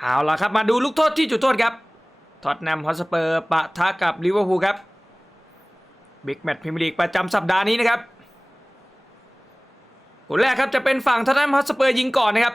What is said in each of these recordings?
เอาล่ะครับมาดูลูกโทษที่จุดโทษครับท็อตแนมฮอสเปอร์ปะทะกับลิเวอร์พูลครับบิ๊กแมตช์พรีเมียร์ลีกประจำสัปดาห์นี้นะครับคนแรกครับจะเป็นฝั่งท็อตแนมฮอสเปอร์ยิงก่อนนะครับ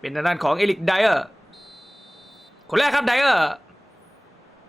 เป็นทางด้านของเอลิกไดเออร์คนแรกครับไดเออร์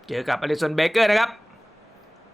เจอกับอลิสันเบเกอร์นะครับ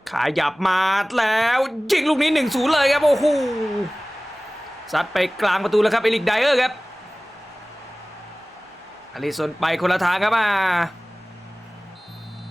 ขาหยับมาแล้วยิงลูกนี้1นศูนย์เลยครับโอ้โหซัดไปกลางประตูแล้วครับเอลิกไดเออร์ครับ อลิสันไปคนละทางครับมา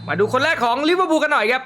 มาดูคนแรกของลิเวอร์พูลกันหน่อยครับ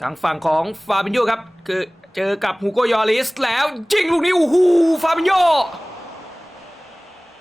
ทางฝั่งของฟาบินโยครับ คือเจอกับฮูโกยอริสแล้วยิงลูกนี้โอ้โหฟาบินโย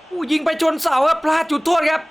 อู้ยิงไปชนเสาครับพลาดจุดโทษครับ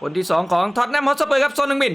คนที่สองของท็อตแนมฮอตสเปอร์ครับซอนฮึงมิน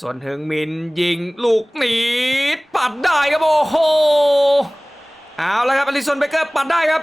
ซอนฮึงมินยิงลูกนี้ปัดได้ครับโอ้โหเอาละครับอลิสันเบเกอร์ปัดได้ครับ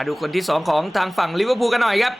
มาดูคนที่สองของทางฝั่งลิเวอร์พูลกันหน่อยครับ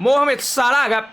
โมฮัมเหม็ดซาร่าครับ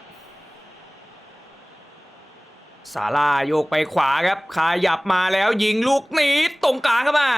ซาร่าโยกไปขวาครับขยับมาแล้วยิงลูกนี้ตรงกลางครับมา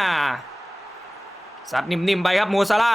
สัดนิ่มๆไปครับโมซาร่า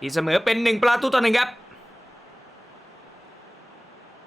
อีเสมอเป็นหนึ่งประตูต่อหนึ่งครับ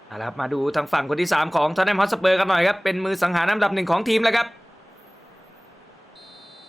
เอาละครับมาดูทางฝั่งคนที่ 3 ของทอนแนมฮอตสเปอร์กันหน่อยครับ เป็นมือสังหารอันดับหนึ่งของทีมแล้วครับ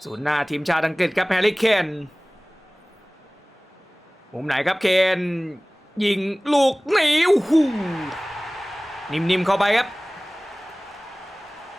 ศูนย์หน้าทีมชาติอังกฤษครับแฮร์รี่เคนมุมไหนครับเคน ยิงลูกหนีโอ้โหนิ่มๆเข้าไปครับ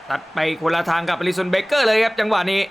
ตัดไปคนละทางกับอลิสันเบเกอร์เลยครับจังหวะนี้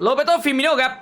โรเบโตฟิมิโนครับ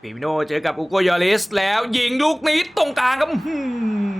ฟิมิโนเจอกับอุโกยอริสแล้วยิงลูกนี้ตรงกลางครับหือ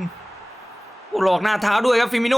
โอ้หลอกหน้าเท้าด้วยครับฟิมิโน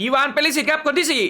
อีวานเปริสิตครับคนที่สี่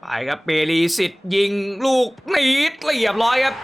ไปครับเปริสิตยิงลูกหนีเรียบร้อยครับ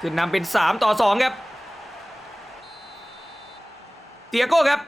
ขึ้นนำเป็น 3 ต่อ 2 ครับ เตียโก้ครับ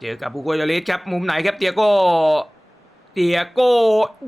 เจอกับบูโกยอริสครับ มุมไหนครับเตียโก้เตียโก้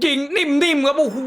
ยิงนิ่มๆครับโอ้โห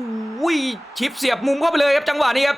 ชิปเสียบมุมเข้าไปเลยครับจังหวะนี้ครับ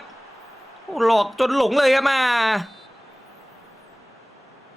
หลอกจนหลงเลยครับมา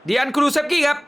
เดียนครูเซฟกี้ครับ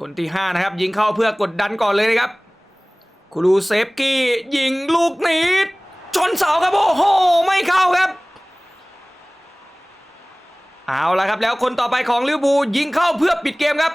คนที่ 5 นะครับ ยิงเข้าเพื่อกดดันก่อนเลยนะครับ ครูเซฟกี้ยิงลูกนี้ชนเสาครับโอ้โหไม่เข้าครับ เอาละครับแล้วคนต่อไปของลิเวอร์พูลยิงเข้าเพื่อปิดเกมครับ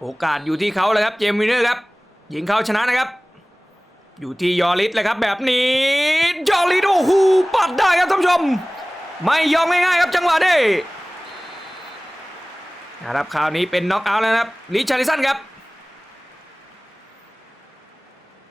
โอกาสอยู่ที่เขาเลยครับเจมวินเนอร์ครับ ยิงเข้าชนะนะครับ อยู่ที่ยอริสเลยครับแบบนี้ ยอริสโอ้โหปัดได้ครับท่านผู้ชม ไม่ยอมง่ายๆครับจังหวะนี้นะครับคราวนี้เป็นน็อกเอาท์แล้วนะครับลิชาริสันครับ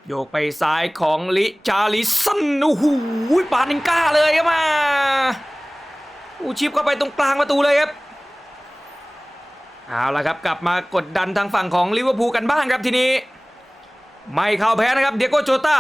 โยกไปซ้ายของลิชาริสันโอ้โหปานิงก้าเลยครับมาอูชิปเข้าไปตรงกลางประตูเลยครับเอาละครับกลับมากดดันทางฝั่งของลิเวอร์พูลกันบ้างครับทีนี้ ไม่เข้าแพ้นะครับเดียโกโจตา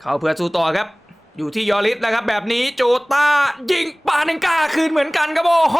เข้าเพื่อสู้ต่อครับ อยู่ที่ยอริสแล้วครับ แบบนี้โจตายิงปาเนงกาคืนเหมือนกันครับโอ้โห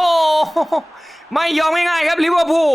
ไม่ยอมง่ายๆครับลิเวอร์พูล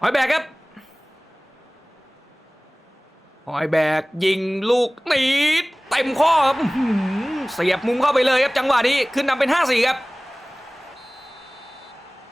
หอยแบกครับหอยแบกยิงลูกหนีเต็มข้อครับเสียบมุมเข้าไปเลยครับจังหวะนี้ขึ้นนำเป็น 5-4 ครับ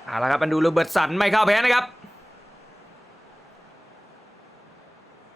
เอาละครับมันดูโรเบิร์ตสันไม่เข้าแพ้นะครับ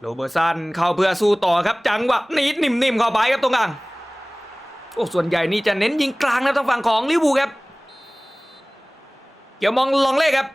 โรเบอร์สันเข้าเพื่อสู้ต่อครับจังหวะนี้นิ่มๆเข้าไปครับตรงกลางโอ้ส่วนใหญ่นี่จะเน้นยิงกลางนะทางฝั่งของลิเวอร์พูครับ เกี่ยวมองลองเล่ครับ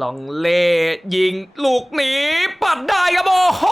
ลองเล่ยิงลูกหนีปัดได้ครับโอ้โห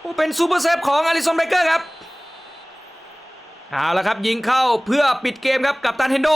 โอ้เป็นซูเปอร์เซฟของอลิสันเบเกอร์ครับเอาละครับยิงเข้าเพื่อปิดเกมครับกับตันเฮนโด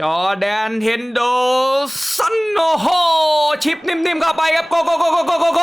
จอแดนเฮนโดสันโอโหชิปนิ่มๆเข้าไปครับโกโกโกโกโกโกโก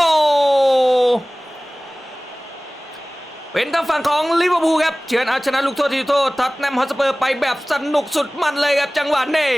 เป็นทางฝั่งของลิเวอร์พูลครับเฉือนเอาชนะลูกโทษที่โทษทัตแนมฮอสเปอร์ไปแบบสนุกสุดมันเลยครับจังหวะนี้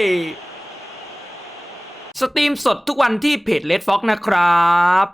สตรีมสดทุกวันที่เพจเลดฟ็อกนะครับ